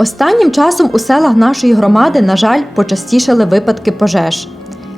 Останнім часом у селах нашої громади, на жаль, почастішали випадки пожеж.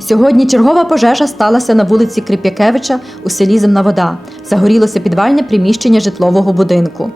Сьогодні чергова пожежа сталася на вулиці Крип'якевича у селі Земна Вода. Загорілося підвальне приміщення житлового будинку.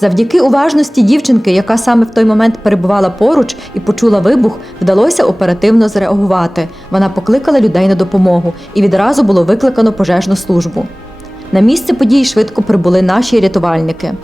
Завдяки уважності дівчинки, яка саме в той момент перебувала поруч і почула вибух, вдалося оперативно зреагувати. Вона покликала людей на допомогу і відразу було викликано пожежну службу. На місце події швидко прибули наші рятувальники.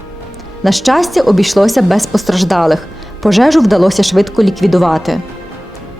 На щастя, обійшлося без постраждалих. Пожежу вдалося швидко ліквідувати.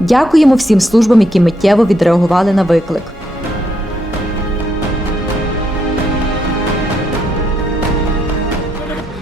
Дякуємо всім службам, які миттєво відреагували на виклик.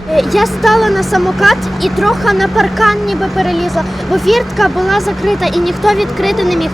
Е, Я стала на самокат і трохи на паркан ніби перелізла, бо фіртка була закрита і ніхто відкрити не міг.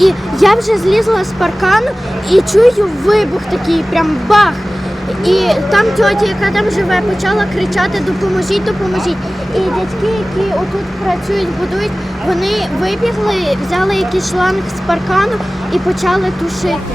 І я вже злізла з паркану і чую вибух такий, прям бах. І там тьотя, яка там живе, почала кричати Допоможіть, допоможіть. І дядьки, які отут працюють, будують, вони вибігли, взяли якийсь шланг з паркану і почали тушити.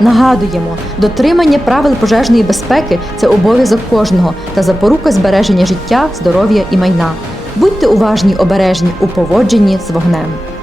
Нагадуємо, дотримання правил пожежної безпеки це обов'язок кожного та запорука збереження життя, здоров'я і майна. Будьте уважні, обережні у поводженні з вогнем.